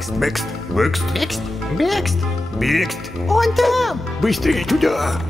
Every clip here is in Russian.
Бекст. Бекст. Бекст. Бекст. Бекст. Бекст. Он там. Быстрее туда.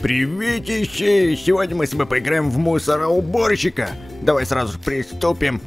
Приветище! Сегодня мы с тобой поиграем в мусороуборщика. Давай сразу же приступим.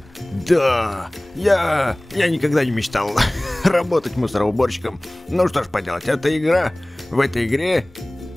Да, я... я никогда не мечтал работать мусороуборщиком. Ну что ж поделать, это игра. В этой игре...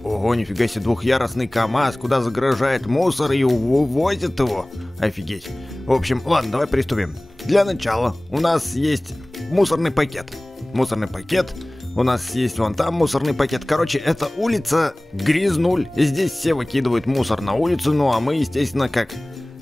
Ого, нифига себе, двухъярусный КАМАЗ, куда загружает мусор и вывозит его. Офигеть. В общем, ладно, давай приступим. Для начала у нас есть мусорный пакет. Мусорный пакет у нас есть вон там мусорный пакет. Короче, это улица Грязнуль. Здесь все выкидывают мусор на улицу, ну а мы, естественно, как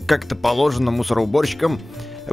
как-то положено мусороуборщикам,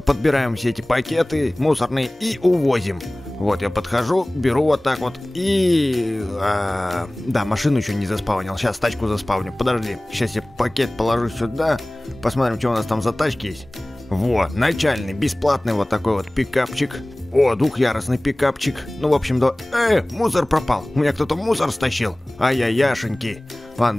подбираем все эти пакеты мусорные и увозим. Вот, я подхожу, беру вот так вот и... А, да, машину еще не заспавнил. Сейчас тачку заспавню. Подожди. Сейчас я пакет положу сюда. Посмотрим, что у нас там за тачки есть. Вот, начальный, бесплатный вот такой вот пикапчик. О, двухъярусный пикапчик. Ну, в общем, да... Э, мусор пропал. У меня кто-то мусор стащил. Ай-яй-яшеньки. Ладно,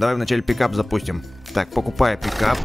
давай вначале пикап запустим. Так, покупаю пикап.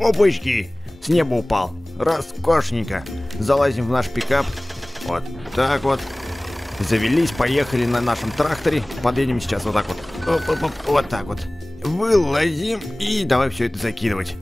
Опачки! С неба упал. Роскошненько. Залазим в наш пикап. Вот так вот. Завелись, поехали на нашем тракторе. Подъедем сейчас вот так вот. Оп -оп -оп, вот так вот. Вылазим и давай все это закидывать.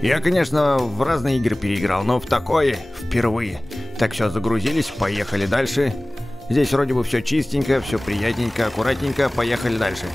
Я, конечно, в разные игры переиграл, но в такое впервые. Так, все, загрузились, поехали дальше. Здесь вроде бы все чистенько, все приятненько, аккуратненько, поехали дальше.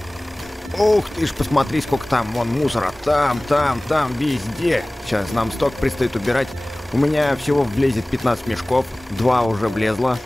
Ух ты ж, посмотри, сколько там, вон мусора, там, там, там, везде. Сейчас нам сток предстоит убирать. У меня всего влезет 15 мешков, два уже влезло.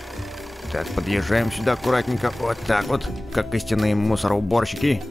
Так, подъезжаем сюда аккуратненько, вот так вот, как истинные мусороуборщики.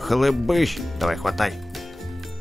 Хлыбыщ, давай, хватай.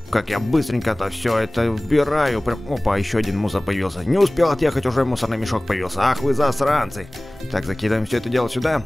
Как я быстренько-то все это вбираю. Прям... Опа, еще один мусор появился. Не успел отъехать, уже мусорный мешок появился. Ах вы засранцы. Так, закидываем все это дело сюда.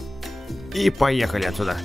И поехали отсюда.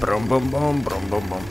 Брум-бум-бум, брум-бум-бум.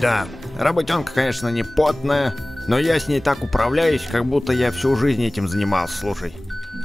Да, работенка, конечно, не потная, но я с ней так управляюсь, как будто я всю жизнь этим занимался, слушай.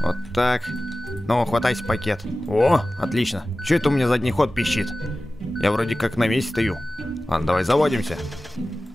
Вот так. Ну, хватайся пакет. О, отлично. Че это у меня задний ход пищит? Я вроде как на месте стою. Ладно, давай заводимся.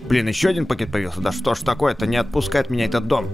Блин, еще один пакет появился. Да что ж такое-то, не отпускает меня этот дом.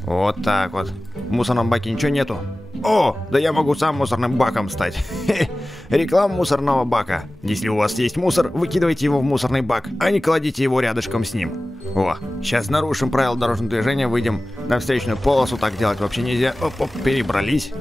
Вот так вот. В мусорном баке ничего нету. О, да я могу сам мусорным баком стать. Реклама мусорного бака. Если у вас есть мусор, выкидывайте его в мусорный бак, а не кладите его рядышком с ним. О, сейчас нарушим правила дорожного движения, выйдем на встречную полосу, так делать вообще нельзя. Оп-оп, перебрались.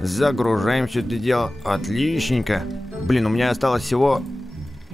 Загружаем все это дело. Отличненько. Блин, у меня осталось всего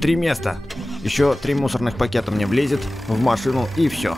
три места. Еще три мусорных пакета мне влезет в машину и все.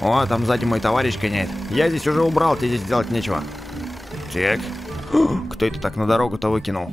О, там сзади мой товарищ гоняет. Я здесь уже убрал, тебе здесь делать нечего. Так. Кто это так на дорогу-то выкинул?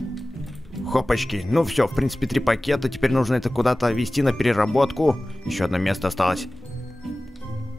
Хопочки. Ну все, в принципе, три пакета. Теперь нужно это куда-то везти на переработку. Еще одно место осталось.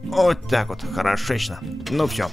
Вот так вот, хорошечно. Ну все.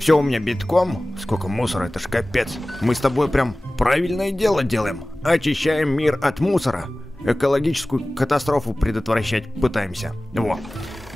Все у меня битком. Сколько мусора, это ж капец. Мы с тобой прям правильное дело делаем. Очищаем мир от мусора экологическую катастрофу предотвращать пытаемся. Во.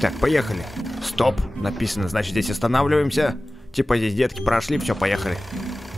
Так, поехали. Стоп. Написано, значит, здесь останавливаемся. Типа здесь детки прошли, все, поехали.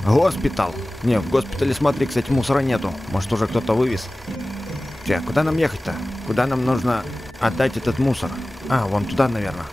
Госпитал. Не, в госпитале, смотри, кстати, мусора нету. Может, уже кто-то вывез. Так, куда нам ехать-то? Куда нам нужно отдать этот мусор? А, вон туда, наверное.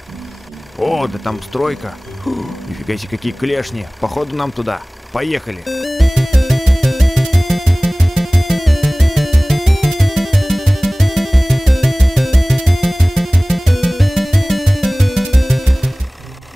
О, да там стройка. Фу, нифига себе, какие клешни. Походу нам туда. Поехали.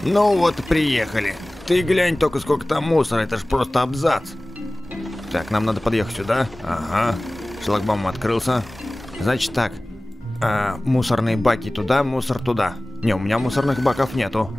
Ну вот, приехали. Ты глянь только, сколько там мусора, это ж просто абзац. Так, нам надо подъехать сюда. Ага. Шлагбаум открылся. Значит так. А, мусорные баки туда, мусор туда. Не, у меня мусорных баков нету.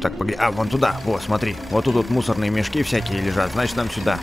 Так, погоди. А, вон туда. Вот, смотри. Вот тут вот мусорные мешки всякие лежат. Значит, нам сюда.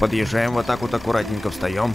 Подъезжаем вот так вот аккуратненько встаем.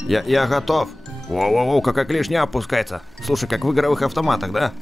Я, я готов. Воу-воу-воу, какая клешня опускается. Слушай, как в игровых автоматах, да?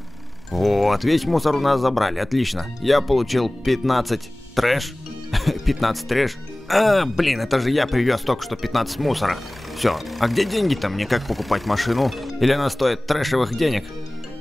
Вот, весь мусор у нас забрали, отлично. Я получил 15 трэш. 15 трэш. А, блин, это же я привез только что 15 мусора. Все, а где деньги-то мне как покупать машину? Или она стоит трэшевых денег?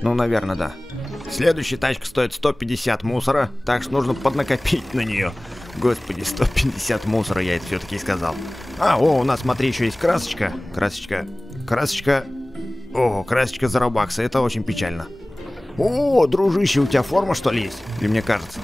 Ну, наверное, да. Следующая тачка стоит 150 мусора, так что нужно поднакопить на нее. Господи, 150 мусора, я это все-таки сказал. А, о, у нас, смотри, еще есть красочка. Красочка. Красочка. О, красочка за робаксы, это очень печально. О, дружище, у тебя форма что ли есть? Или мне кажется?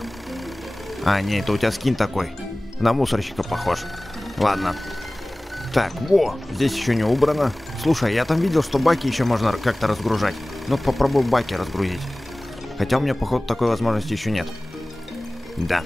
А, не, это у тебя скин такой. На мусорщика похож. Ладно. Так, во, здесь еще не убрано. Слушай, я там видел, что баки еще можно как-то разгружать. Ну, попробую баки разгрузить. Хотя у меня, походу, такой возможности еще нет. Да,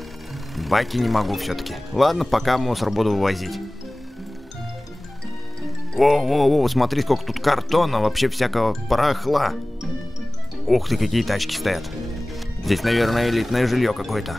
баки не могу все-таки. Ладно, пока мусор буду вывозить. Воу-воу-воу, смотри, сколько тут картона, вообще всякого барахла. Ух ты, какие тачки стоят. Здесь, наверное, элитное жилье какое-то.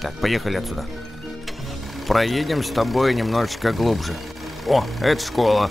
Так, поехали отсюда. Проедем с тобой немножечко глубже. О, это школа.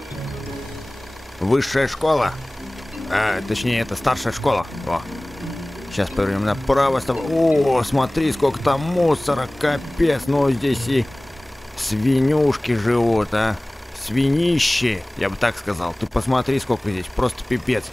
Высшая школа. А, точнее, это старшая школа. О. Сейчас повернем направо с тобой. О, смотри, сколько там мусора, капец. Ну, здесь и свинюшки живут, а. Свинище, я бы так сказал. Ты посмотри, сколько здесь, просто пипец.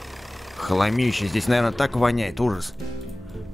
Хламище, здесь, наверное, так воняет, ужас.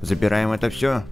Забираем это все.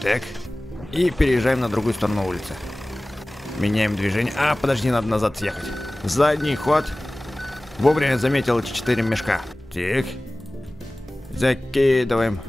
Так. И переезжаем на другую сторону улицы. Меняем движение. А, подожди, надо назад съехать. Задний ход. Вовремя заметил четыре мешка. Тих. Закидываем.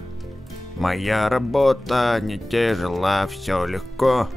Моя работа не тяжела, все легко.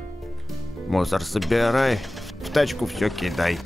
Мусор собирай, в тачку все кидай.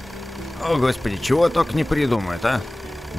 О, господи, чего только не придумает, а?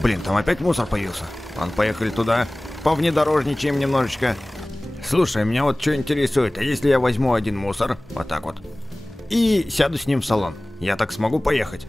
Блин, там опять мусор появился. Ладно, поехали туда. Повнедорожничаем немножечко. Слушай, меня вот что интересует, а если я возьму один мусор, вот так вот, и сяду с ним в салон, я так смогу поехать?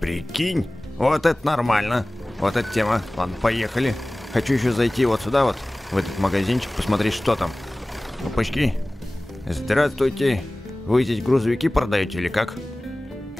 Прикинь, вот это нормально. Вот эта тема. Ладно, поехали. Хочу еще зайти вот сюда вот, в этот магазинчик, посмотреть, что там. Опачки. Здравствуйте. Вы здесь грузовики продаете или как?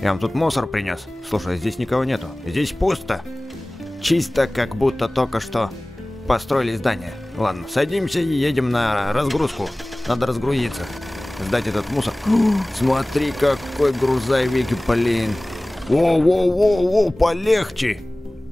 Я вам тут мусор принес. Слушай, здесь никого нету. Здесь пусто. Чисто, как будто только что построили здание. Ладно, садимся и едем на разгрузку. Надо разгрузиться. Сдать этот мусор. Смотри, какой грузовик, блин. Воу-воу-воу-воу, полегче.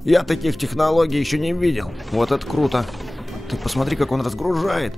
Я таких технологий еще не видел. Вот это круто. Ты посмотри, как он разгружает.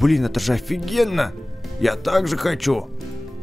Блин, это же офигенно. Я также хочу.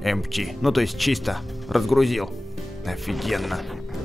Empty. Ну, то есть чисто. Разгрузил. Офигенно.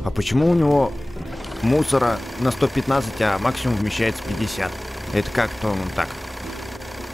А почему у него мусора на 115, а максимум вмещается 50? Это как-то он так.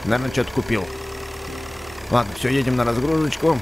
Наверное, что-то купил. Ладно, все, едем на разгрузочку.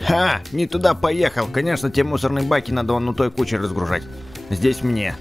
Ха, не туда поехал. Конечно, те мусорные баки надо вон у той кучи разгружать. Здесь мне.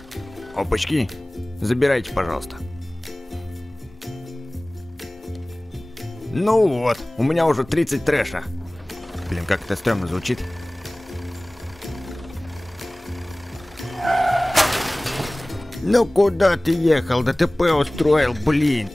Опачки, забирайте, пожалуйста. Ну вот, у меня уже 30 трэша. Блин, как это стрёмно звучит. Ну куда ты ехал? ДТП устроил, блин.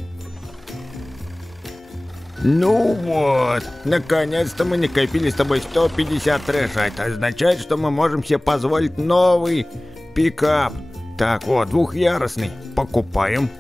Ну вот, наконец-то мы накопили с тобой 150 трэша. Это означает, что мы можем себе позволить новый пикап. Так, вот, двухъярусный. Покупаем.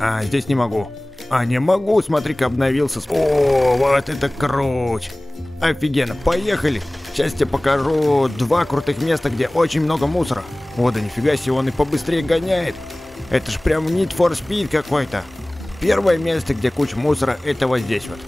А, здесь не могу. А, не могу, смотри-ка, обновился. О, вот это круть. Офигенно, поехали. Сейчас тебе покажу два крутых места, где очень много мусора. О, да нифига себе, он и побыстрее гоняет. Это ж прям Need for Speed какой-то. Первое место, где куча мусора, это вот здесь вот.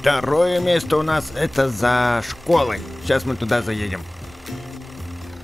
Второе место у нас это за школой. Сейчас мы туда заедем.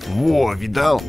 Во, видал?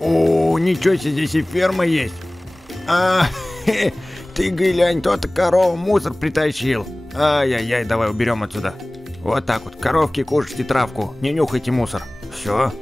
О, ничего себе, здесь и ферма есть. А, хе, ты глянь, тот корова мусор притащил. Ай-яй-яй, давай уберем отсюда. Вот так вот, коровки кушайте травку, не нюхайте мусор. Все.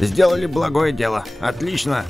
Сделали благое дело. Отлично.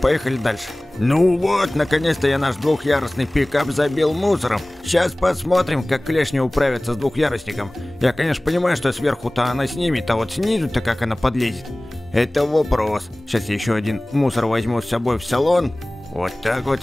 Поехали дальше. Ну вот, наконец-то я наш двухъярусный пикап забил мусором. Сейчас посмотрим, как клешня управится с двухъярусником. Я, конечно, понимаю, что сверху-то она снимет, а вот снизу-то как она подлезет. Это вопрос. Сейчас я еще один мусор возьму с собой в салон. Вот так вот.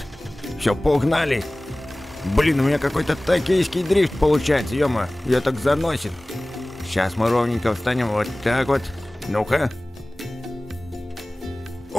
Все, погнали. Блин, у меня какой-то токийский дрифт получается, ё я так заносит. Сейчас мы ровненько встанем вот так вот. Ну-ка.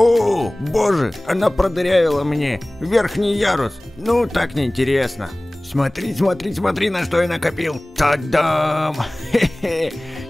О, боже, она продырявила мне верхний ярус. Ну, так неинтересно. Смотри, смотри, смотри, на что я накопил. Та-дам!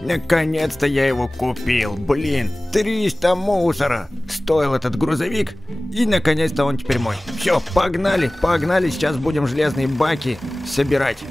Наконец-то я его купил. Блин, 300 мусора. Стоил этот грузовик. И наконец-то он теперь мой. Все, погнали, погнали. Сейчас будем железные баки собирать.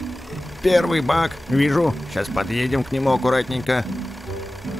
Первый бак, вижу. Сейчас подъедем к нему аккуратненько.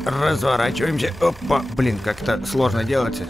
Разворачиваемся. Опа, блин, как-то сложно делать.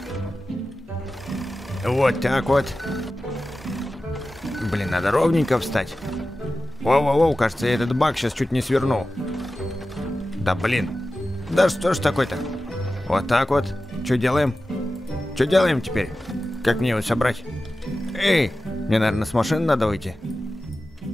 Вот так вот. Блин, надо ровненько встать. Воу-воу-воу, кажется, я этот бак сейчас чуть не свернул. Да блин. Да что ж такой-то? Вот так вот. Что делаем? Что делаем теперь? Как мне его собрать? Эй, мне, наверное, с машины надо выйти.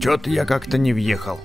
Чё-то я как-то не въехал.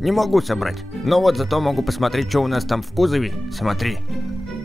Не могу собрать. Но вот зато могу посмотреть, что у нас там в кузове. Смотри.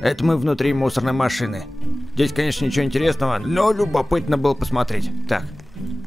Это мы внутри мусорной машины. Здесь, конечно, ничего интересного, но любопытно было посмотреть. Так,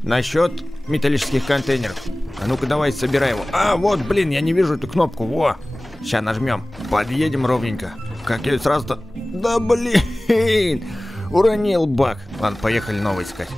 насчет металлических контейнеров. А ну-ка давай, собирай его. А, вот, блин, я не вижу эту кнопку. Во! Сейчас нажмем. Подъедем ровненько. Как я сразу-то... Да блин! Уронил бак. Ладно, поехали новый искать.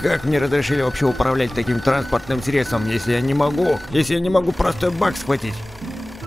Как мне разрешили вообще управлять таким транспортным средством, если я не могу? Если я не могу простой бак схватить?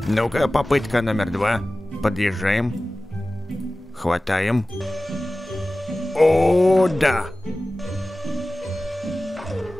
Ну-ка, попытка номер два. Подъезжаем. Хватаем. О, да.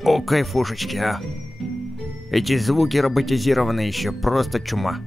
О, кайфушечки, а. Эти звуки роботизированы еще просто чума.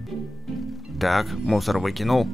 Так, мусор выкинул.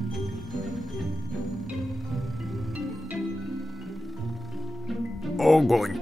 Огонь.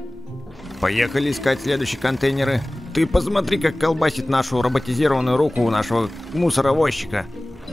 Поехали искать следующие контейнеры. Ты посмотри, как колбасит нашу роботизированную руку у нашего мусоровозчика.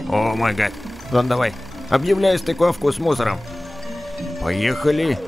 О май гад. Ладно, давай. Объявляю стыковку с мусором. Поехали.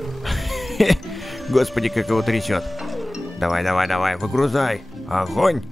Господи, как его трясет. Давай, давай, давай, выгрузай. Огонь.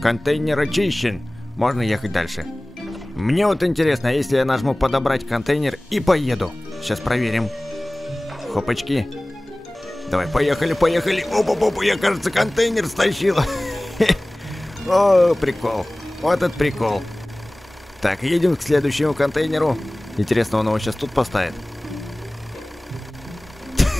Контейнер очищен. Можно ехать дальше. Мне вот интересно, если я нажму подобрать контейнер и поеду. Сейчас проверим. Хопочки. Давай, поехали, поехали. Опа-опа, я, кажется, контейнер стащил. О, прикол. Вот этот прикол. Так, едем к следующему контейнеру. Интересно, он его сейчас тут поставит?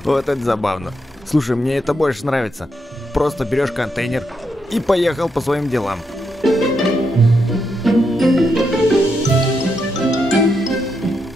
Вот это забавно. Слушай, мне это больше нравится. Просто берешь контейнер и поехал по своим делам.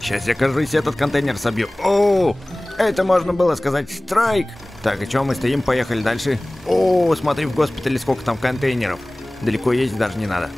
Сейчас я, кажется, этот контейнер собью. О, это можно было сказать страйк. Так, и что мы стоим? Поехали дальше. О, смотри в госпитале, сколько там контейнеров. Далеко ездить даже не надо.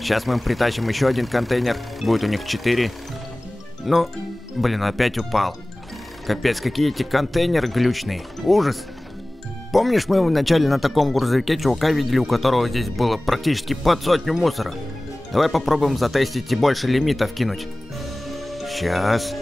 Сейчас мы притащим еще один контейнер. Будет у них 4. Ну, блин, опять упал. Капец, какие эти контейнеры глючные. Ужас. Помнишь, мы вначале на таком грузовике чувака видели, у которого здесь было практически под сотню мусора? Давай попробуем затестить и больше лимитов кинуть. Сейчас.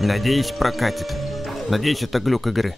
Надеюсь, прокатит. Надеюсь, это глюк игры.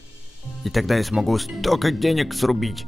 И тогда я смогу столько денег срубить.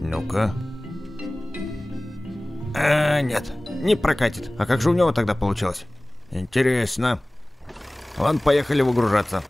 Ну-ка. А, нет, не прокатит. А как же у него тогда получилось? Интересно. Ладно, поехали выгружаться.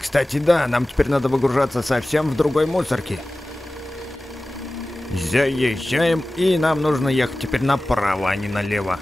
Кстати, да, нам теперь надо выгружаться совсем в другой мусорке. Заезжаем, и нам нужно ехать теперь направо, а не налево.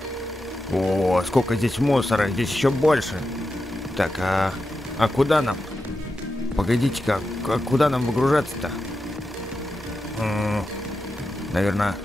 О, сколько здесь мусора, здесь еще больше. Так, а, а куда нам? Погодите-ка, а куда нам выгружаться-то? Наверное...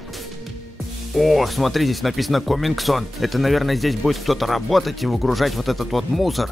О, смотри, здесь написано Комингсон. Это, наверное, здесь будет кто-то работать и выгружать вот этот вот мусор.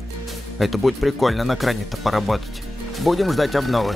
Это будет прикольно на кране-то поработать. Будем ждать обновы.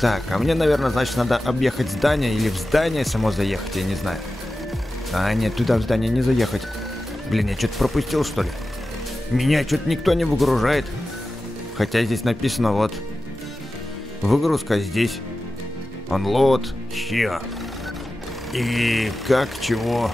Так, а мне, наверное, значит, надо объехать здание или в здание само заехать, я не знаю. А, нет, туда в здание не заехать. Блин, я что-то пропустил, что ли? Меня что-то никто не выгружает. Хотя здесь написано вот... Выгрузка здесь. Unload. Here. И как чего?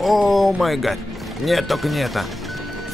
О май гад. Нет, только не это.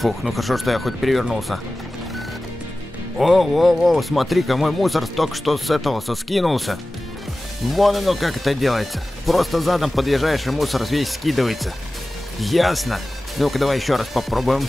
Фух, ну хорошо, что я хоть перевернулся. О, о, о, смотри-ка, мой мусор только что с этого соскинулся. Вон оно как это делается. Просто задом подъезжаешь и мусор весь скидывается. Ясно. Ну-ка давай еще раз попробуем.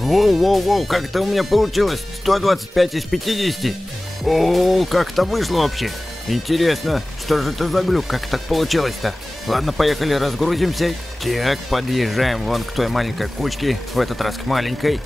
Воу-воу-воу, как это у меня получилось? 125 из 50? О, как это вышло вообще? Интересно, что же это за глюк, как так получилось-то? Ладно, поехали, разгрузимся. Так, подъезжаем вон к той маленькой кучке, в этот раз к маленькой.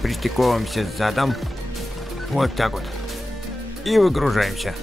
Пристыковываемся задом. Вот так вот. И выгружаемся.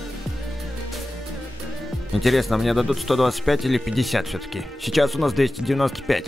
Интересно, мне дадут 125 или 50 все-таки? Сейчас у нас 295.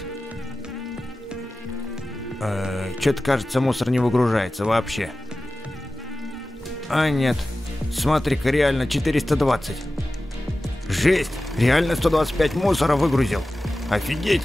Э, Что-то кажется, мусор не выгружается вообще. А нет, смотри-ка, реально 420. Жесть, реально 125 мусора выгрузил. Офигеть.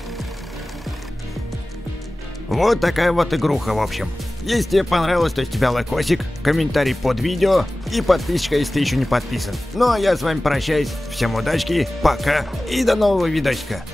Вот такая вот игруха, в общем. Если тебе понравилось, то с тебя лайкосик, комментарий под видео и подписчика, если ты еще не подписан. Ну а я с вами прощаюсь. Всем удачки, пока и до нового видосика.